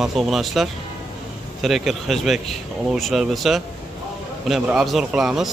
hurmatli obunachilar treker hajbek olovchilar bo'lsa buni ham bir abzor qilamiz.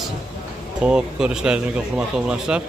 Ho'p ko'rishlaringiz mumkin hurmatli obunachilar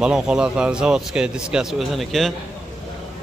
balon holatlari zavodskaya diskasi o'ziniki.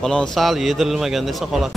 Balon sal yedirilmagan desa holat.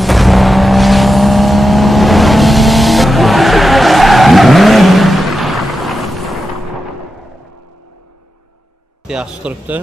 Yaxshi turibdi.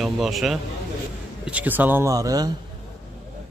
Yonboshi. Ichki salonlari.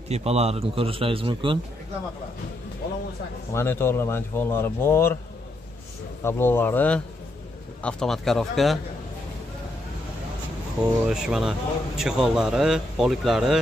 Tepalarini ko'rishlaringiz mumkin. Monitorlar mantifonlari bor. Tablolari. Avtomat коровка xo'sh mana chexollari poliklari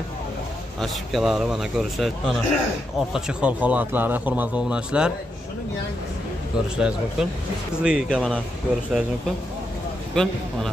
ошибкалari mana ko'rishlar mana orqa chexol holatlari hurmatli obunachilar. Ko'rishlaringiz mumkin. Qizlik ekan mana ko'rishlaringiz mumkin. Mumkin? Mana.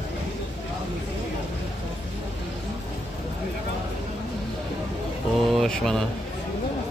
Xo'sh mana.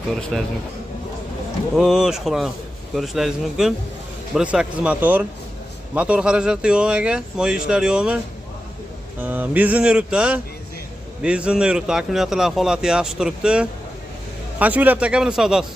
Ko'rishlaringiz mumkin. Xo'sh xulan ko'rishlaringiz mumkin. Bir sakkiz motor. Motor xarajati yo'qmi aka. Moya ishlari yo'qmi? Ha, benzinda yuribdi a benzinda yuribdi. Akkumulyatorlar holati yaxshi turibdi. Qancha bo'lyapti aka buni savdosi?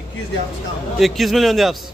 Ikki yuz deyapmiz kamida ikki yuz million deyapsiz.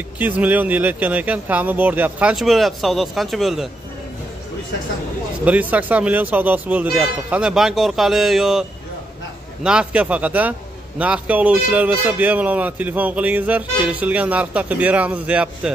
Ikki yuz million deyilayotgan ekan kami bor deyapti. Qancha bo'lyapti savdosi? Qancha bo'ldi? Bir yuz sakson million savdosi bo'ldi deyapti. Qanday bank orqali yo naqdga faqat a naqdga oluvchilar bo'lsa bemalol mana telefon qilingizlar. Kelishilgan narxda qilib beramiz deyapti.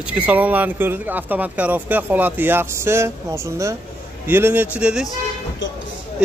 Ichki salonlarni ko'rdik. Avtomat коровка holati yaxshi moshinda yili nechi dedingiz?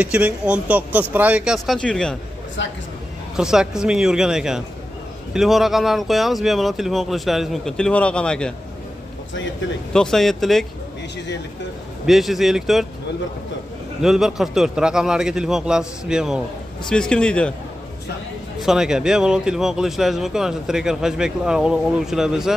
Ikki ming o'n to'qqiz. Provikasi qancha yurgan? Sakkiz ming. Qirq sakkiz ming yurgan ekan. Telefon raqamlarini qo'yamiz. Bemalol telefon qilishlaringiz mumkin. Telefon raqami aka? To'qson yettilik. To'qson yettilik. besh yuz ellik to'rt. besh yuz ellik to'rt. Nol bir qirq to'rt. Nol bir qirq to'rt. Raqamlariga telefon qilasiz bemalol ismingiz kim deydi? Husan aka. Bemalol telefon qilishlaringiz mumkin. Mana shu treker hashbek oluvchilar bo'lsa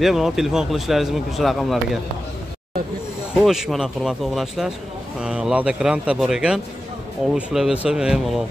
bemalol telefon qilishlaringiz mumkin shu raqamlarga. Xo'sh mana hurmatli obunachilar lada granta bor ekan. Oluvchilar bo'lsa bemalol.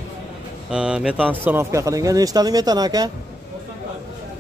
Metan stanovka qilingan nechtalik metan aka?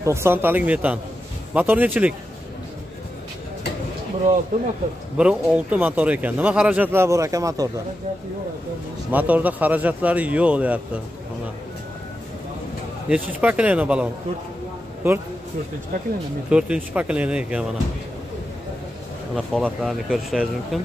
To'qsontalik metan. Motor nechilik bir olti motor bir olti motor ekan. Nima xarajatlar bor aka motorda? Motorda xarajatlari yo'q deyapti. Nechinchi pokoleniya balon? To'rt. To'rt? To'rtinchi pokoleniya to'rtinchi pokoleniya ekan mana. Mana holatlarini ko'rishlaringiz mumkin.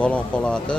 Balon holati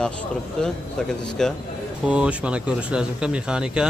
yaxshi turibdi. Sakkiziska xo'sh mana ko'rishlaringiz mumkin. Mexanika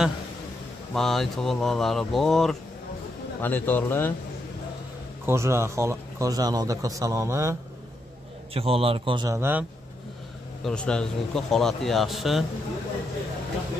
monitorlari bor. Monitorlar koja kojani odaka saloni chexollari kojadan ko'rishlaringiz mumkin holati yaxshi.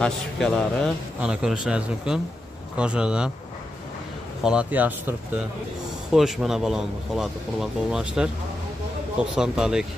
Ошибкалari mana ko'rishlaringiz mumkin kojadan holati yaxshi turibdi. Xo'sh mana balonni holati hurmatli obunachilar to'qsontalik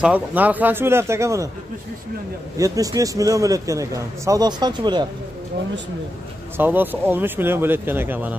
Sav- narxi qancha bo'lyapti aka buni? Yetmish besh million deyapmiz yetmish besh million bo'layotgan ekan. Savdosi qancha bo'lyapti? Oltmish million. Savdosi oltmish million bo'layotgan ekan mana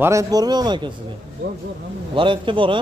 variant bormi yo'qmi aka sizga? Bor bor variantga bor a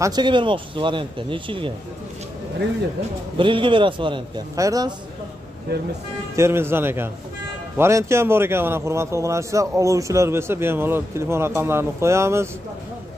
qanchaga bermoqchisiz variantga? Necha yilga? Bir yilga bir. Yilga berasiz variantga. Qayerdansiz termiz. Termizdan ekan. Variantga ham bor ekan mana hurmatli obunachilar. Oluvchilar bo'lsa bemalol telefon raqamlarini qo'yamiz.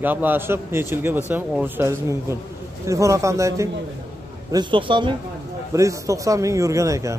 Gaplashib necha yilga bo'lsa ham olishlaringiz mumkin. Telefon raqamni ayting. Bir yuz to'qson ming bir yuz to'qson ming yurgan ekan.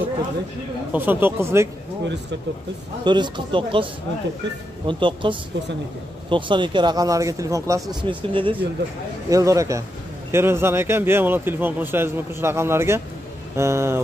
To'qqizlik to'qson to'qqizlik to'rt yuz qirq to'qqiz to'rt yuz qirq to'qqiz. O'n to'qqiz. O'n to'qqiz. To'qson ikki. To'qson ikki raqamlariga telefon qilasiz. Ismingiz kim dedingiz? Yo'lda eldor aka. Termizdan ekan bemalol telefon qilishlaringiz mumkin shu raqamlarga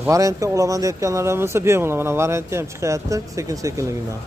variantga olaman deyotganlar bo'lsa bemalol mana variantga ham chiqyapti. Sekin sekinligidan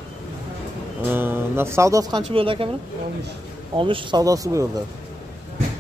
savdosi qancha bo'ldi aka buni? Oltmish. Oltmish savdosi bo'ldi.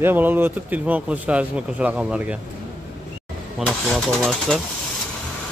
Bemalol o'tib telefon qilishlaringiz mumkin shu raqamlarga mana hurmatli obunachilar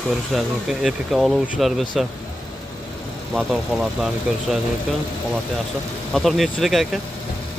ko'rishlaringiz mumkin epika oluvchilar bo'lsa motor holatlarini ko'rishlaringiz mumkin holati yaxshi. Motor nechilik aka?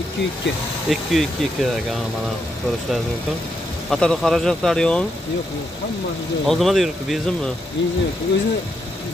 ikki ikki ikki ikki ikki ekan mana ko'rishlaringiz mumkin motorda xarajatlari yo'qmi? Yo'q yo'q. Hammasi hozir nimada yuribdi benzinmi benzin yo'q. O'zini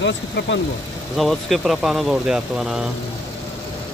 заводской propan bor. Zavodskiy propani bor deyapti mana.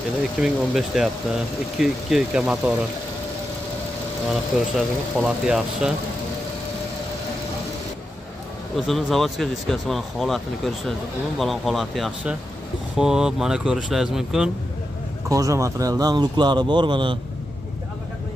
Yana ikki ming o'n besh deyapti. Ikki ikki ekan motori mana ko'rishlaringiz mumkin holati yaxshi o'zini zavodskiy diskasi mana holatini ko'rishingiz mumkin balon holati yaxshi. Ho'p mana ko'rishlaringiz mumkin. Koja materialdan luklari bor mana.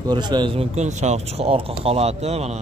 Ko'rishlaringiz mumkin. Chaqchiq orqa holati mana.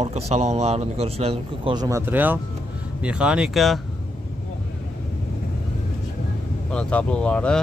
Orqa salonlarini ko'rishlaringiz mumkin. Koja material. Mexanika. Mana tablolari.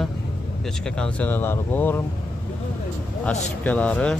Pechka konditsionerlari bor. Ошибкалari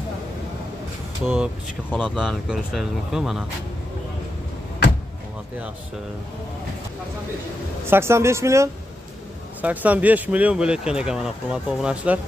ho'p ichki holatlarini ko'rishlaringiz mumkin mana. Holati yaxshi. Sakson besh million? Sakson besh million bo'layotgan ekan mana hurmatli obunachilar.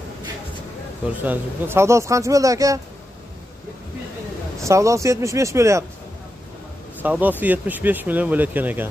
Ko'rishingiz mumkin. Savdosi qancha bo'ldi aka? Savdosi yetmish besh bo'lyapti. Savdosi yetmish besh million bo'layotgan ekan.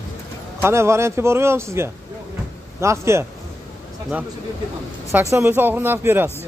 Qanday variantga bormayapmi sizga? Naqdga? Naqd. sakson bo'lsa oxiri naqd berasiz.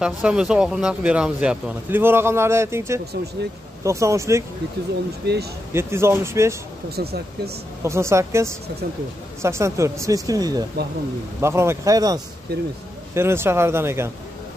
Sakson bo'lsa oxiri naqd beramiz deyapti mana. Telefon raqamlarini aytingchi. To'qson uchlik. To'qson uchlik. Yetti yuz oltmish besh. Yetti yuz oltmish besh. To'qson sakkiz. To'qson sakkiz. Sakson to'rt. Sakson to'rt. Ismingiz kim deydi? Bahrom deydi. Bahrom aka qayerdansiz? Termiz. Termiz shaharidan ekan.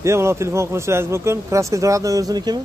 Bemalol telefon qilishlaringiz mumkin kraska rodnoy o'zinikimi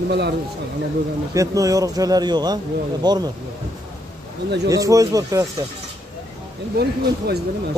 nimalari bo'lgan yorug' joylari yo'q a bormi? Nechi foiz bor kraska?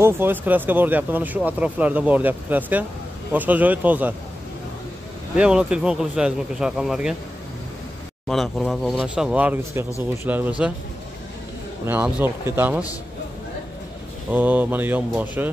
O'n foiz kraska bor deyapti. Mana shu atroflarda bor deyapti kraska. Boshqa joyi toza bemalol telefon qilishlaringiz mumkin shu raqamlarga mana hurmatli obunachilar largusga qiziquvchilar bo'lsa buni ham obzor qilib ketamiz. O mana yonboshi.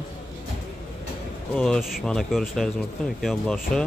Xo'sh mana ko'rishlaringiz mumkin yonboshi.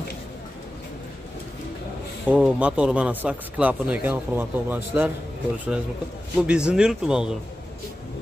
O motori mana saks klapani ekan hurmatli obunachilar ko'rishlaringiz mumkin. Bu benzinda yuribdimi hozir?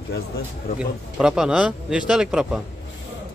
Gazda propan. Propan a nechtalik propan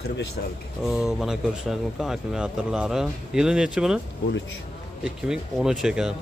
45 talik. O, mana ko'rishlaringiz mumkin akkumulyatorlari. Yili nechi buni? 13. 2013 ekan.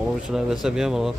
Oluvchilar bo'lsa bemalol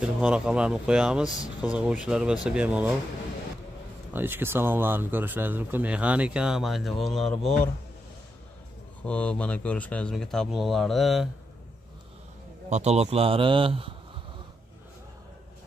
telefon raqamlarini qo'yamiz. Qiziquvchilar bo'lsa bemalol. Ichki salonlarini ko'rishlaringiz mumkin mexanika magnitofonnlari bor. Ho'p mana ko'rishlaringiz mumkin tablolari potoloklari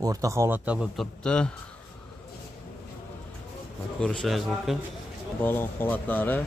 o'rta holatda bo'lib turibdi. Ko'rishlaringiz mumkin balon holatlari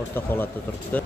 o'rta holatda turibdi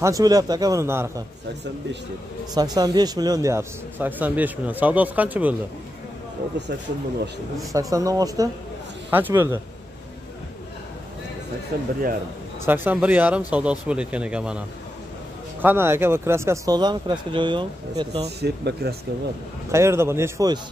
qancha bo'lyapti aka buni narxi 85 dedi. 85 million deyapsiz 85 million savdosi qancha bo'ldi Orada 80 dan oshdi. 80 dan oshdi qancha bo'ldi 81 yarim. 81 yarim savdosi bo'layotgan ekan mana qani aka bu kraskasi tozami kraska joyi yo'qmi Beton. Sepma kraska bor. qayerda bu nechi foiz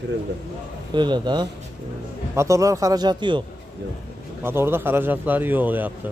Kirildi. kiriladi a motorlar xarajati Yo'q. Motorda xarajatlari yo'q deyapti.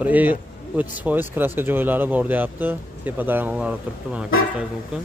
Bir e- 30 foiz kraska joylari bor deyapti. Tepa dayoqlari turibdi mana ko'rishingiz mumkin.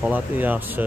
Holati yaxshi.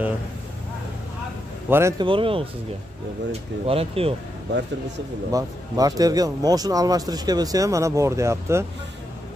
Variantga bormayapmi sizga. Yo'q, variantga yo'q. variantga yo'q. Barter bo'lsa bo'lar. Bar- barterga moshina almashtirishga bo'lsa ham mana bor deyapti.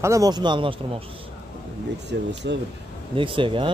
Qanday moshina almashtirmoqchisiz? Nexia bo'lsa bir. Nexiaga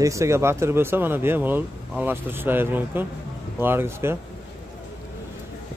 nexiaga. Barter bo'lsa mana bemalol almashtirishlaringiz mumkin. Largusga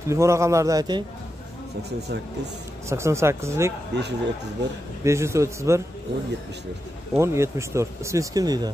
telefon raqamlarini ayting. 88 saksonsakkizlik 531 besh yuz o'ttiz bir 1074. o'n yetmish to'rt. ismingiz kim deydi?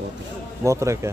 Botir. botir aka.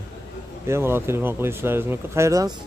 Bemalol telefon qilishlaringiz mumkin. Qayerdansiz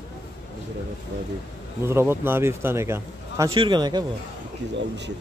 Vadi muzrobot nabiyevdan ekan qancha yurgan aka bu? 267.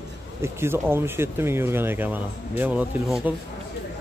ikki yuz oltmish yetti ming yurgan ekan mana. Bemalol telefon qilib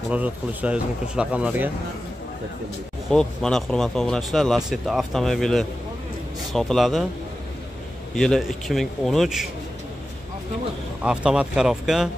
murojaat qilishlaringiz mumkin shu raqamlarga. Ho'p mana hurmatli obunachilar lasetti avtomobili sotiladi yili 2013 avtomat korovka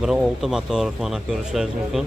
1.6 motor mana ko'rishlaringiz mumkin.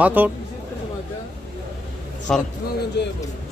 Motor Xar-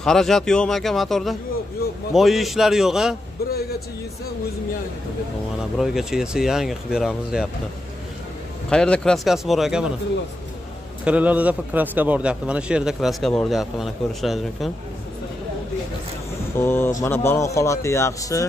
xarajat yo'qmi aka motorda? Yo'q, yo'q. moy ishlari yo'q a Bir oygacha yesa o'zim yangi mana bir oygacha yesa yangi qilib beramiz deyapti. Qayerda kraskasi bor aka buni krылоda kraska bor deyapti. Mana shu yerda kraska bor deyapti mana ko'rishlaringiz mumkin Xo'p, mana balon holati yaxshi.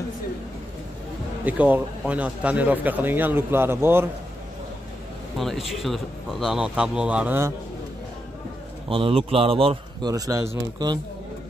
Ikki oyna tonirovka qilingan luklari bor. Mana ichki ana tablolari. Mana luklari bor ko'rishlaringiz mumkin.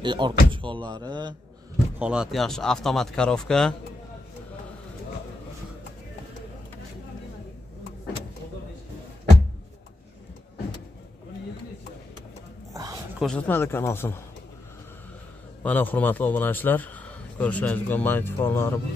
E, orqa chiqonlari. Holati yaxshi avtomat karovka. ko'rsatmadi kanalsini mana hurmatli obunachilar ko'rishlaringiz mumkin magnitofonlari bor.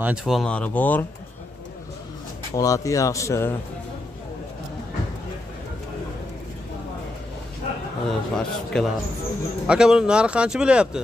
Magnitofonlari bor. Holati yaxshi. Ошибкалар. aka buni narxi qancha bo'lyapti?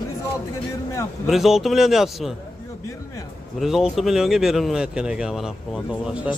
Bir yuz oltiga berilmayapti. Bir yuz olti million deyapsizmi? Yo'q berilmayapti. Bir yuz olti millionga berilmayotgan ekan mana hurmatli obunachilar.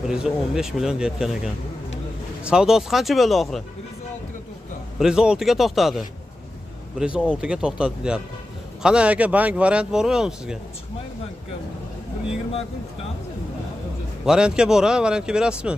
Bir yuz o'n besh million deyayotgan ekan. Savdosi qancha bo'ldi oxiri bir yuz oltiga to'xtadi. Bir yuz oltiga to'xtadi deyapti. Qanday aka bank variant bormi yo'qmi sizga? Chiqmaydi bankka. Bir yigirma kun kutamiz. Variantga bor a variantga berasizmi?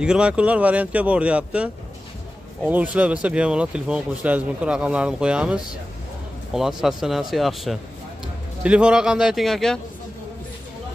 Yigirma kunlar variantga bor deyapti. Oluvchilar bo'lsa bemalol telefon qilishlaringiz mumkin raqamlarini qo'yamiz. Xolos sassanasi yaxshi. Telefon raqamni ayting aka.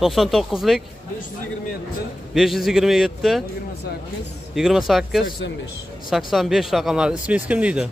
To'qson to'qqizlik besh yuz yigirma yetti. besh yuz yigirma yetti. yigirma sakkiz. yigirma sakkiz. sakson besh. sakson besh raqamlari ismingiz kim deydi?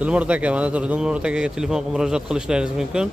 Dilmurod aka. Mana tur. Dilmurod akaga telefon qilib murojaat qilishlaringiz mumkin.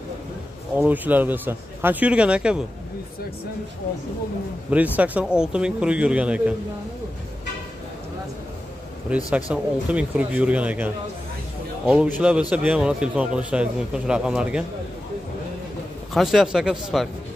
Oluvchilar bo'lsa. Qancha yurgan aka bu? bir yuz sakson olti bo'ldimi bir yuz sakson olti ming kuruk yurgan ekan. bir yuz sakson olti ming kuruk yurgan ekan. Oluvchilar bo'lsa bemalol telefon qilishlaringiz mumkin shu raqamlarga. Qancha deyapsiz aka spark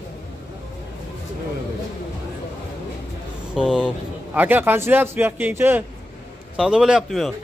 ho'p aka qancha deyapsiz bu yoqqa kelingchi savdo bo'lyaptimi? Yo'q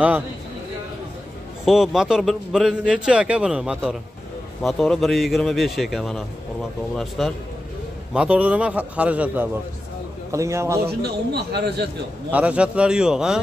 ha. Ho'p motor bir, bir necha aka buni motori? Motori bir yigirma besh ekan mana hurmatli obunachilar. Motorda nima xa- xarajatlar bor? Qilingan xarajat- Boshida umuman xarajat yo'q. xarajatlari yo'q ha?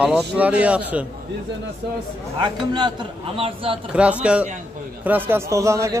Halotlari yaxshi. Benzin asos. Akkumulyator, amortizator kraska hammasi yangi qo'ygan. kraskasi tozami aka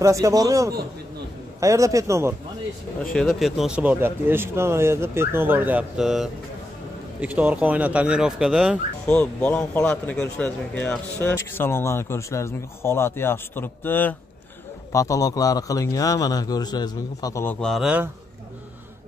kraska bormi yo'qmi qayerda petno bor. Mana shu yerda petnosi bor deyapti. Eshikdan mana yerda petno bor deyapti. Ikkita orqa oyna tonirovkada ho'p balon holatini ko'rishlaringiz mumkin yaxshi. Ichki salonlarni ko'rishlaringiz mumkin holati yaxshi turibdi. Patologlari qilingan mana ko'rishlaringiz mumkin patologlari.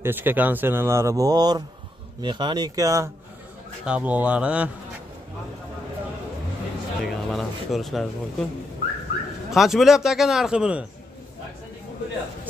Pechka konditsionerlari bor. Mexanika tablolari. Mana ko'rishlaringiz mumkin. Qancha bo'lyapti aka narxi buni?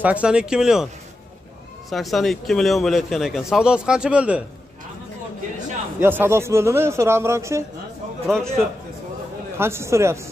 Sakson ikki million sakson ikki million bo'layotgan ekan savdosi qancha bo'ldi yo savdosi bo'ldimi so'radimi biron kishi biron kishi qancha so'rayapsiz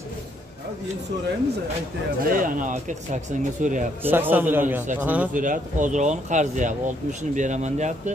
endi so'raymiz aytyapti ana aka 80 ga so'rayapti. 80 millionga. 80 Aha. ga so'rayapti. Ozrog'ini qarz deyapti. 60 ni beraman deyapti.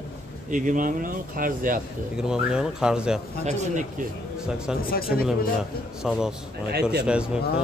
20 million qarz deyapti. yigirma million qarz deyapti 82. sakson ikki million savdosi ko'rishlaringiz mumkin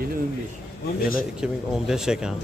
Yili 15. Yili ikki ming o'n besh ekan.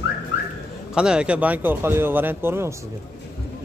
Qanday aka bank orqali variant bormi yo'q sizga?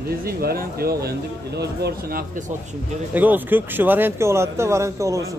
Lizing variant yo'q. Endi iloji boricha naqdga sotishim kerak. ega o'zi ko'p kishi variantga oladida variantga oluvchi.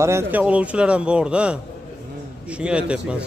Variantga oluvchilar ham borda. Shunga aytyapman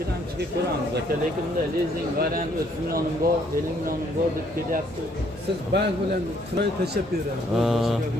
Kiramchiga ko'ramiz. Aka, lekin unda lizing variant 30 millionim bor, 50 millionim bor deb kelyapti. siz bank bilan kiroy tashlab beramiz Ha,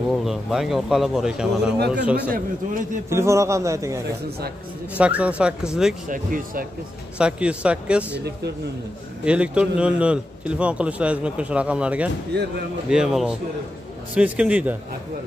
bo'ldi. Bank orqali bor ekan mana telefon raqamini ayting aka. 88 sakson sakkizlik 808 sakkiz yuz sakkiz. 54 00. ellik to'rt nol nol telefon qilishlaringiz mumkin shu raqamlarga bemalol. ismingiz kim deydi? Akbar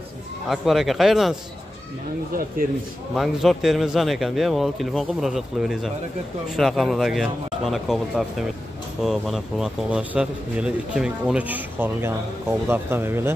akbar aka qayerdansiz Mangzor Termiz. mangzor termizdan ekan bemalol telefon qilib murojaat qilaveringlar shu raqamlarga. Mana cobalt avtomobil. Ho'p mana hurmatli obunachilar yili ikki ming o'n uch qurilgan cobalt avtomobili.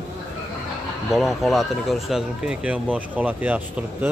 Balon holatini ko'rishlaringiz mumkin ikki yonbosh holati yaxshi turibdi.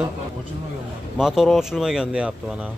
Motori ochilmagan deyapti mana.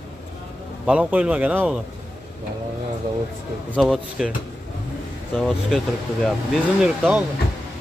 Balon qo'yilmagan a uni zavodskiy zavodskiy turibdi deyapti. Benzinda yuribdi hozir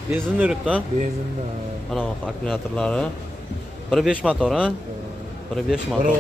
benzinda yuribdi a? benzinda mana bu akkumulyatorlari bir besh motor a bir besh motor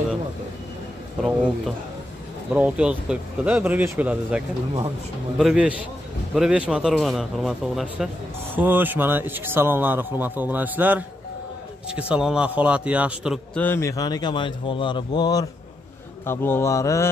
bir olti bir olti yozib qo'yibdida bir besh bo'ladi aka bir besh bir besh motor mana hurmatli obunachilar xo'sh mana ichki salonlari hurmatli obunachilar ichki salonlar holati yaxshi turibdi mexanika magnitofonlari bor tablolari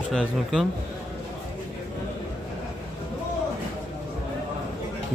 ishlashingiz mumkin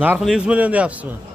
narxini yuz million deyapsizmi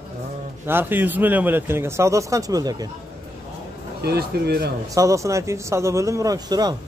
narxi yuz million bo'layotgan ekan. Savdosi qancha bo'ldi aka? Kelishtirib beramiz savdosini aytingchi savdo bo'ldimi biron kishi so'rami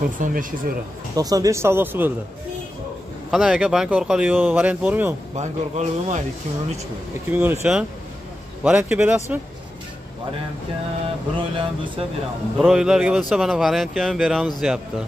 to'qson beshga so'ra to'qson besh savdosi bo'ldi. Qanday aka bank orqali yo variant bormi yo'q? Bank orqali bo'lmaydi ikki ming o'n uch bu ikki ming o'n uch a variantga berasizmi variantga bir oylar bo'lsa beramiz. Bir oylarga bo'lsa mana variantga ham beramiz deyapti.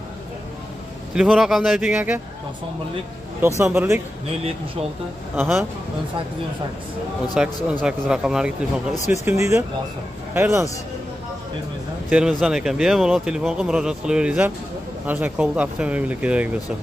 Telefon raqamini ayting aka. To'qson birlik to'qson birlik? Nol yetmish olti. Aha. o'n sakkiz o'n sakkiz. o'n sakkiz o'n sakkiz raqamlariga telefon qiling ismingiz kim deydi? Jasur qayerdansiz termizdan. Termizdan ekan. Bemalol telefon qilib murojaat qilaveringlar. Mana shunaqa cobalt avtomobili kerak bo'lsa.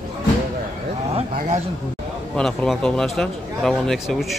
Mana hurmatli obunachilar ravon nexia uch.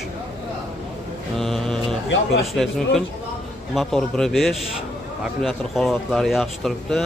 Ko'rishlaringiz mumkin. Motor bir besh. Akkumulyator holatlari yaxshi turibdi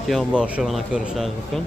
ikki yon boshi mana ko'rishlaringiz mumkin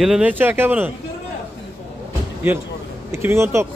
yili necha aka buni? Yil 2019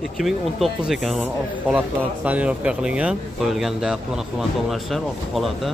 2019 ekan. Mana orqa holatlar tonirovka qilingan. Qo'yilgan deyapti mana hurmatli obunachilar orqa holati.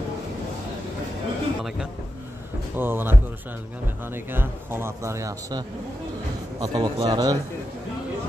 Mana aka o mana ko'rishlaringiz mumkin mexanika. Holatlari yaxshi. Otaloqlari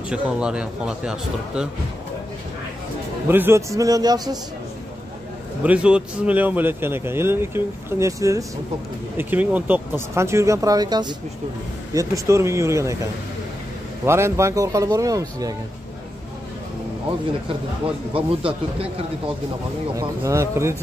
chexollari ham holati yaxshi turibdi. Bir yuz o'ttiz million deyapsiz? Bir yuz o'ttiz million bo'layotgan ekan. Yili ikki ming nechi dedingiz ikki ming o'n to'qqiz. Qancha yurgan prava ekansiz? Yetmish to'rt ming. Yurgan ekan. Variant bank orqali bormayapmi sizga aka ozgina kredit bor. Va muddat o'tgan kredit ozgina qolgan yopamiz ha kredit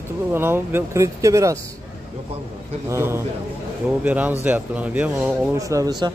kreditga berasiz. Yopamiz kredit yopib beramiz. Yo'q beramiz deyapti mana. Bemalol oluvchilar bo'lsa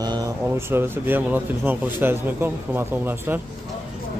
e, oluvchilar bo'lsa bemalol telefon qilishlaringiz mumkin. Hurmatli obunachilar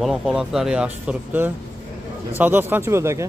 balon holatlari yaxshi turibdi savdosi qancha bo'ldi aka?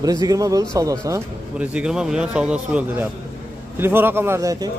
Bir yuz yigirma bo'ldi savdosi ha? Bir yuz yigirma million savdosi bo'ldi deyapti. Telefon raqamlarini ayting.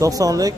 To'qsonlik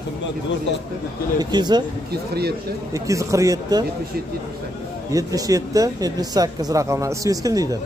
ikki yuz ikki yuz qirq yetti ikki yuz qirq yetti yetmish yetti. Yetmish sakkiz yetti yetmish sakkiz raqamlar. Ismingiz kim deydi?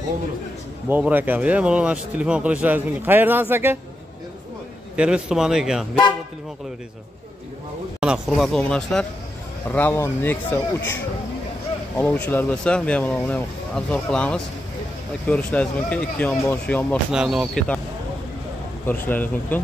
Bobur aka. E mana shu telefon qilishlaringiz mumkin. Qayerdansiz aka? Termiz tumani ekan. Telefon qilaverasizlar mana hurmatli obunachilar ravon nexa uch. Oluvchilar bo'lsa bemalol uni ham obzor qilamiz. Ko'rishlaringiz mumkin ikki yonbosh yonboshlarini olib ketamiz. Ko'rishlaringiz mumkin.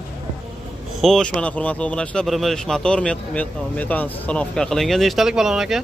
Xo'sh mana hurmatli obunachilar bir mish motor met- met- metan stanovka qilingan. Nechtalik balon aka?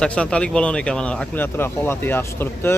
Saksontalik balon ekan mana akkumulyator holati yaxshi turibdi.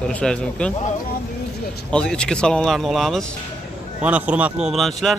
Ko'rishlaringiz mumkin. Hozir ichki salonlarni olamiz. Mana hurmatli obunachilar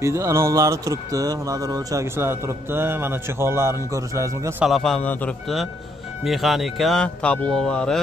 video anonlari turibdi ularni o'lchagichlari turibdi mana chexollarini ko'rishlaringiz mumkin salafandan turibdi mexanika tablolari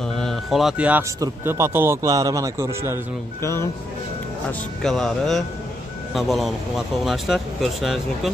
Ee, holati yaxshi turibdi patologlari mana ko'rishlaringiz mumkin ошибкалari mana balon hurmatli obunachilar ko'rishlaringiz mumkin.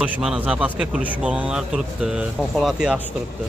Xo'sh mana zapaska kulish balonlar turibdi holati yaxshi turibdi.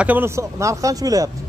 Aka buni narxi qancha bo'lyapti?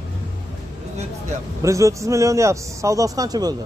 Bir yuz o'ttiz million deyapsiz savdosi qancha bo'ldi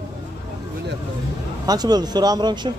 qancha bo'ldi? So'rami biron kishi?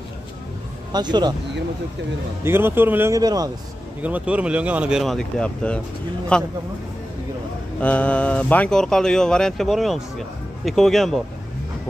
Qancha so'ra? Yigirma to'rtga bermadi yigirma to'rt millionga bermadingiz. Yigirma to'rt millionga mana bermadik deyapti. Bank orqali yo variantga bormayapmi sizga? Ikkoviga ham bor.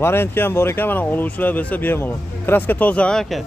Variantga ham bor ekan mana oluvchilar bo'lsa bemalol. Kraska toza aka?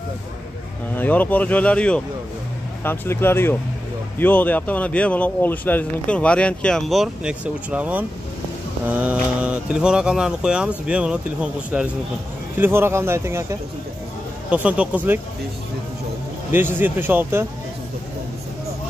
Ee, yorib borish joylari yo'q. Kamchiliklari yo'q. Yo'q. Deyapti mana bemalol olishlaringiz mumkin. Variantga ham bor. Nexia uch ravon telefon raqamlarini qo'yamiz. Bemalol telefon qilishlaringiz mumkin. Telefon raqamni ayting aka. To'qson to'qqizlik. besh yuz yetmish olti.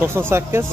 to'qson sakkiz.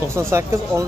to'qson sakkiz o'n.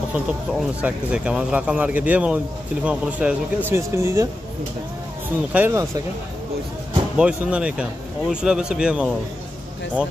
to'qson to'qqiz o'n sakkiz ekan mana shu raqamlarga bemalol telefon qilishlaringiz mumkin. Ismingiz kim deydi? Qayerdansiz aka? Boysundan. Ekan. Oluvchilar bo'lsa bemalol Hop.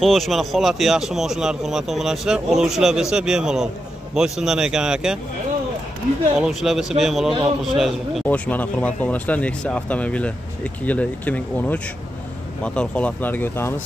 Xo'sh mana holati yaxshi mashinalarni hurmatli obunachilar. Oluvchilar bo'lsa bemalol. Boysundan ekan aka. Oluvchilar bo'lsa bemalol qilishlaringiz mumkin. Xo'sh mana hurmatli obunachilar nexia avtomobili ikki yili ikki ming o'n uch. Motor holatlariga o'tamiz.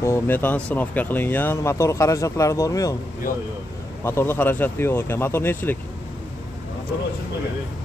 Bu metan sinovka qilingan. Motor xarajatlari bormi yo'q yo'q. Yo'q motorda xarajati yo'q ekan. Motor nechilik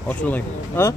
ochilmagan. Ha?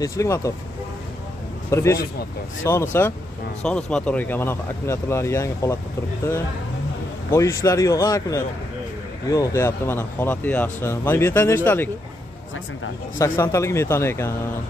Nechilik motor? Bir besh sonus a sonus motor ekan mana akkumulyatorlari yangi holatda turibdi. Bo'y ishlari yo'q a akkumulyator? Yo'q deyapti mana holati yaxshi. Mana metan nechtalik saksontalik metan ekan.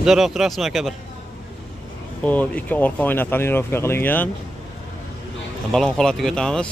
Uzoqroq turasizmi aka bir? Ho'p ikki orqa oyna tonirovka qilingan. Balon holatiga o'tamiz.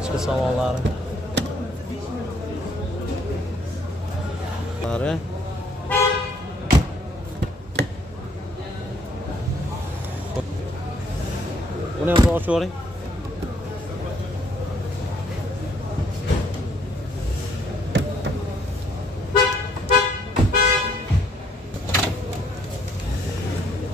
Ichki salonlari Lari. Buni ham bir ochib yuboring.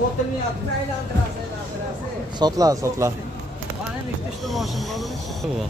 Sotilmayapti, aylantirasiz, aylantirasiz. Sotiladi, sotiladi. Mana.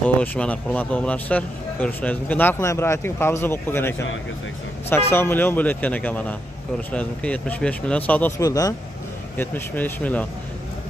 Xo'sh, mana hurmatli obunachilar, ko'rishlaringiz mumkin. Narxini ham bir ayting, qabzi bo'lib qolgan ekan. 80 million bo'layotgan ekan mana. Ko'rishlaringiz mumkin. 75 million savdosi bo'ldi, ha? 75 million.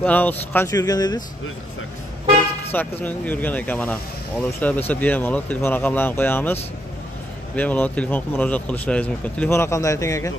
Mana qancha yurgan dedingiz? 148 ming yurgan ekan mana. Oluvchilar bo'lsa bemalol telefon raqamlarini qo'yamiz. Bemalol telefon qilib murojaat qilishlaringiz mumkin. Telefon raqamini ayting aka.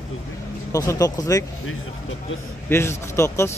to'qson to'qqizlik besh yuz qirq to'qqiz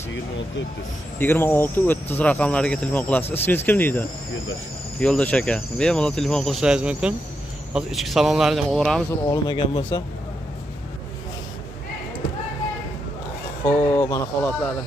yigirma olti o'ttiz raqamlariga telefon qilasiz ismingiz kim deydi yo'ldosh aka bemalol telefon qilishlaringiz mumkin hozir ichki salonlarni ham olamiz bir olmagan bo'lsa Xo'p, mana holatlari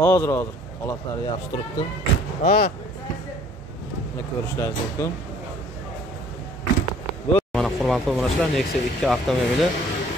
hozir hozir holatlari yaxshi turibdi ha buni ko'rishlaringiz mumkin Bu mana hurmatli obunachilar Nexia 2 avtomobili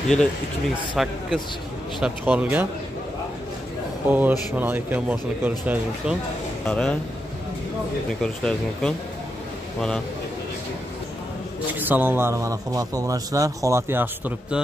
yili 2008 ishlab chiqarilgan. Xo'sh, mana ekan boshini ko'rishlaringiz mumkin. Qara. Buni ko'rishlaringiz mumkin. Mana ichki salonlari mana hurmatli obunachilar, holati yaxshi turibdi.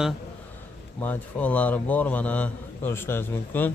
Modifonlari bor, mana ko'rishlaringiz mumkin.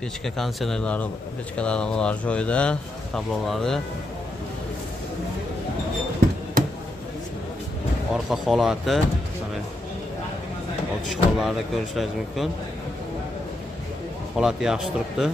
Pechka konditsionerlari, pechkalari joyida, tablolari. Orqa holati mana otish hollarida ko'rishlaringiz mumkin. Holati yaxshi turibdi.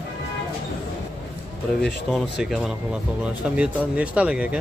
Bir besh tonus ekan mana hurmatli obunachilar metan nechtalik aka?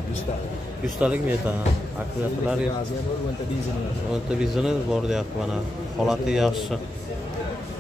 Yuztalik metan akkumulyatorlar o'nta benzini bor deyapti mana. Holati yaxshi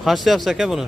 qancha deyapsiz aka buni?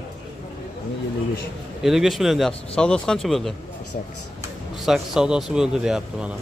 Ellik besh. Ellik besh million deyapsiz. Savdosi qancha bo'ldi? Qirq sakkiz qirq sakkiz savdosi bo'ldi deyapti mana.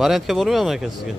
Variantga bormayapmi aka sizga?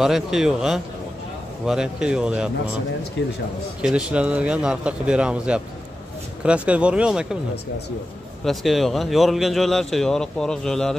Variantga yo'q a variantga yo'q deyapti mana. Kelishamiz. Kelishiladigan narxda qilib beramiz deyapti. Kraska bormayapmi aka bunda maskasi yo'q. Kraska yo'q a yorilgan joylaricha yoriq poriq chirigan joylari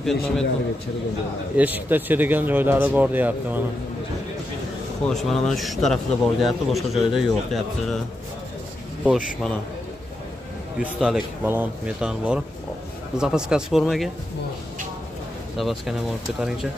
eshikda chirigan joylari bor deyapti mana xo'sh mana mana shu tarafida bor deyapti boshqa joyda yo'q deyapti. Xo'sh mana yuztalik balon metan bor. Zapaskasi bormi aka? Zapaskani ham olib ko'taringchi.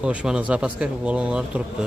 Xo'sh mana zapaska balonlar turibdi.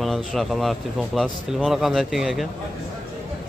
Mana shu raqamlarni telefon qilasiz. Telefon raqamni ayting aka.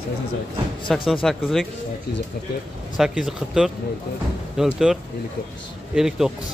Sakson sakkiz. Sakson sakkizlik. Sakkiz yuz qirq to'rt. Sakkiz yuz qirq to'rt. Nol to'rt nol to'rt ellik to'qqiz. Ellik to'qqiz.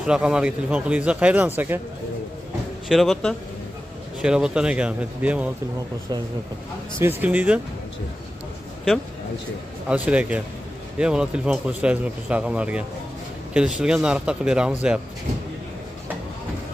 Shu raqamlarga telefon qilingizlar. Qayerdansiz aka sheroboddan sheroboddan ekan bemalol telefon qilishlaringiz mumkin ismingiz kim deydi? Kim? Alisher alisher aka. Bemalol telefon qilishlaringiz mumkin shu raqamlarga. Kelishilgan narxda qilib beramiz deyapti.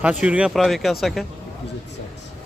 Qancha yurgan probekasi aka?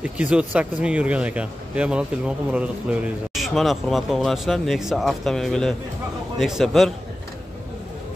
ikki yuz o'ttiz sakkiz. ming yurgan ekan bemalol telefon qilib murojaat qilaveringlar. Mana hurmatli obunachilar nexia avtomobili nexia bir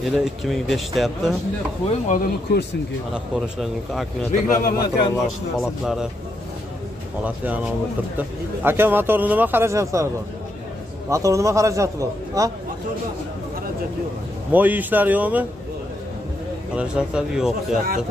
yili ikki ming besh deyapti. Shunday qo'ying odamlar ko'rsinki mana ko'rishlaringiz mumkin akkumulyatorlar motorlar holatlari. Holati yana bo'lib turibdi aka motorni nima xarajatlari bor? Motorni nima xarajati bor? A motorda xarajat yo'q. Moy yeyishlari yo'qmi? Xarajatlari yo'q deyapti.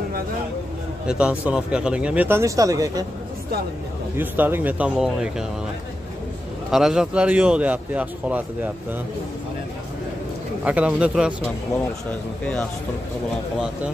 metan stanovka qilingan. Metan nechtalik aka? Yuztalik metan. Balon ekan mana. Xarajatlari yo'q deyapti yaxshi holati deyapti akalar bunda turasizmi? Balon ishlashingiz mumkin yaxshi turibdi balon holati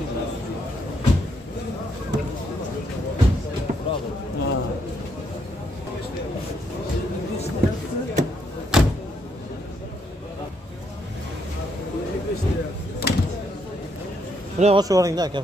buni ochib yuboringda aka.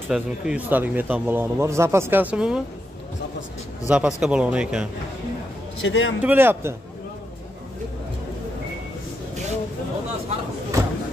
Ishlashingiz mumkin yuztalik metan baloni bor. Zapaskasimi zapaska baloni ekan ichida ham bo'lyapti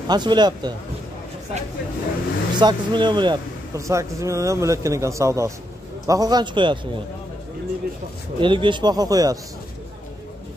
qancha bo'lyapti qirq sakkiz million bo'lyapti qirq sakkiz million bo'layotgan ekan savdosi baho qancha qo'yapsiz bunga ellik besh baho qo'yapsiz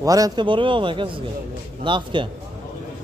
variantga bormayapmi aka sizga naqdga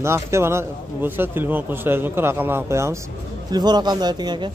naqdga mana bo'lsa telefon qilishlaringiz mumkin raqamlarni qo'yamiz telefon raqamni ayting aka.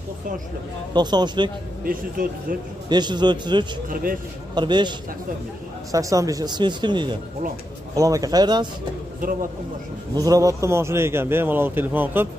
To'qson uchlik. Besh yuz o'ttiz uch. besh yuz o'ttiz uch. qirq besh. qirq besh. sakson besh. Sakson besh ismingiz kim deydi? G'ulom. G'ulom aka qayerdansiz zuroboddan boshqa muzrabotda moshina ekan bemalol telefon qilib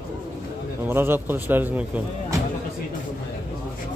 murojaat qilishlaringiz mumkin.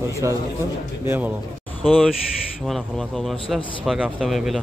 Ko'rishlaringiz mumkin bemalol. Xo'sh mana hurmatli obunachilar spak avtomobili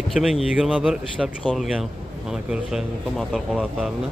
ikki ming yigirma bir ishlab chiqarilgan mana ko'rishlaringiz mumkin motor holatlarini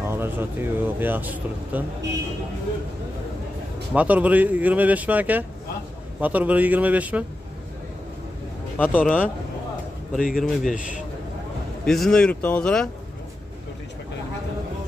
xarajati yo'q yaxshi turibdi. Motor bir yigirma beshmi aka? Motor bir yigirma beshmi? Motori a bir yigirma besh. Benzinda yuribdi hozir a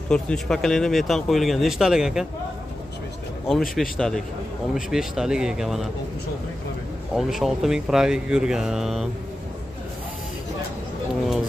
to'rtinchi pokoleniya metan qo'yilgan. Nechtalik aka? oltmish beshtalik oltmish beshtalik ekan mana. oltmish olti ming probeg yurgan.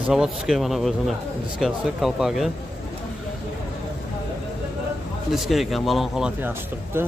Zavodskiy mana o'zini diskasi kalpagi diska ekan balon holati yaxshi turibdi.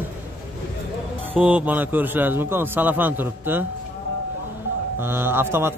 Ho'p mana ko'rishlaringiz mumkin. Salafan turibdi. Avtomat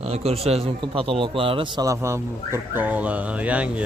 Mana ko'rishlaringiz mumkin. Patologlari salafan turibdi ola yangi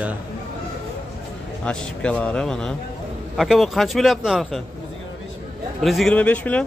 ошибкалari mana. Aka bu qancha bo'lyapti narxi? Bir yuz yigirma besh million?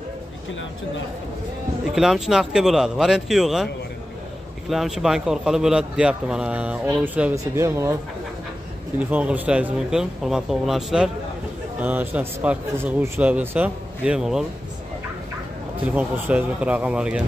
Ikkilamchi naqdga bo'ladi. Variantga yo'q a ikkilamchi bank orqali bo'ladi deyapti mana. Oluvchilar bo'lsa bemalol telefon qilishlaringiz mumkin hurmatli obunachilar. Shunaqa spark qiziquvchilar bo'lsa bemalol telefon qilishlaringiz mumkin raqamlarga.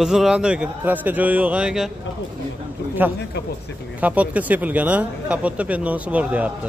O'zini randomiy kraska joyi yo'q aka? Kapot sepilgan. Kapotga sepilgan a kapotda pennosi bor deyapti.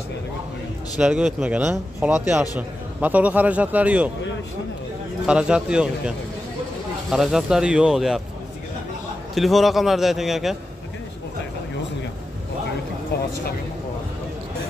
Ishlarga o'tmagan a holati yaxshi. Motorni xarajatlari yo'q. Xarajati yo'q ekan xarajatlari yo'q deyapti. Telefon raqamlarini ayting aka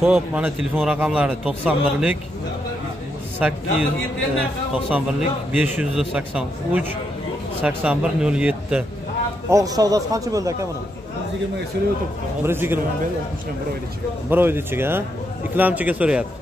ho'p mana telefon raqamlari to'qson birlik sakkiz yuz to'qson birlik besh yuz sakson uch sakson bir nol yetti. Og'iz savdosi qancha bo'ldi aka buni? Yuz yigirmaga so'rayotib bir yuz yigirma bir oyni ichiga bir oyni ichiga ikkilamchiga so'rayapti.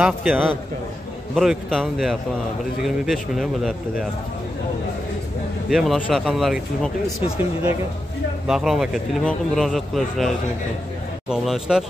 Naqdga ha? Bir oy kutamiz deyapti mana bir yuz yigirma besh million bo'lyapti deyapti. Bemalol shu raqamlarga telefon qiling ismingiz kim deydi aka? Bahrom aka telefon qilib murojaat qilishlaringiz mumkin. Domlachilar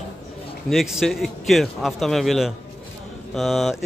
nexia ikki avtomobili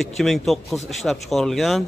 ikki ming to'qqiz ishlab chiqarilgan.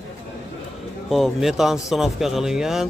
Ho'p metan stanovka qilingan.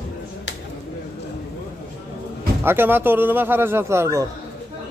Aka motorni nima xarajatlari bor?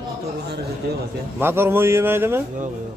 Motor xarajati yo'q aka. motor mo'y yemaydimi? Yo'q, yo'q.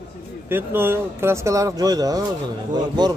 petno kraskalari joyida ha, o'zini. Bor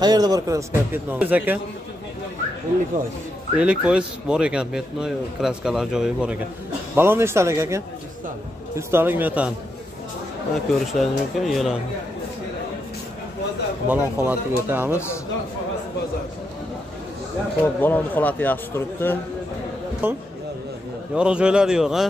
qayerda bor kraska petno? Aka. 50 foiz. Ellik foiz bor ekan petno kraskalar joyi bor ekan. Balon nechtalik aka? Yuztalik metan mana ko'rishlaringiz mumkin yo'lan balon holatiga o'tamiz. Ho'p balon holati yaxshi turibdi. Yorug' joylari yo'q a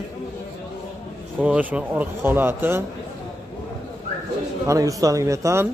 xo'sh mana orqa holati. Mana yuztalik metan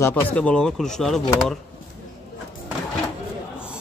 zapaska balonga kulishlari bor.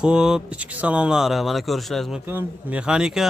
Xo'p, ichki salonlari mana ko'rishingiz mumkin. Mexanika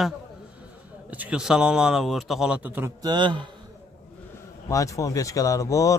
ichki salonlari o'rta holatda turibdi. Smartfon pechkalari bor.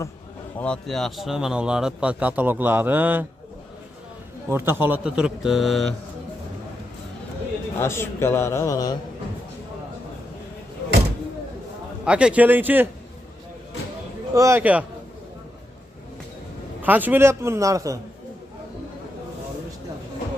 Holati yaxshi. Mana ularni kataloglari o'rta holatda turibdi. Ashibkalari mana. Aka kelingchi. O aka. Qancha bo'lyapti buning narxi?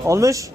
60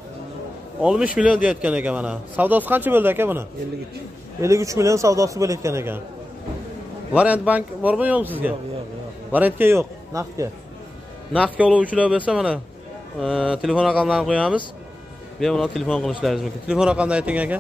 60 million deyotgan ekan mana. Savdosi qancha bo'ldi aka buni? 53. 53 million savdosi bo'layotgan ekan. Variant bank bormi yo'qmi sizga? Yo'q, yo'q. Variantga yo'q, naqdga. Naqdga oluvchilar bo'lsa mana e, telefon raqamlarini qo'yamiz. Bemalol telefon qilishlaringiz mumkin. Telefon raqamini ayting aka.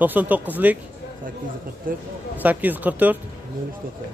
99 99lik 844 844 0393.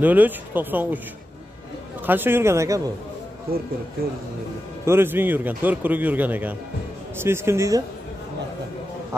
03 93. Qancha yurgan aka bu? 4 ko'rib 400 400 ming yurgan, 4 kuruk yurgan ekan. Ismingiz kim deydi?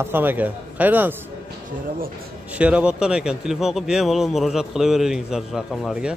Adham aka. Qayerdansiz? Serabot. Sheroboddan ekan. Telefon qilib bemalol murojaat qilaveringizlar raqamlarga.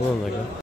Bo'ldi aka.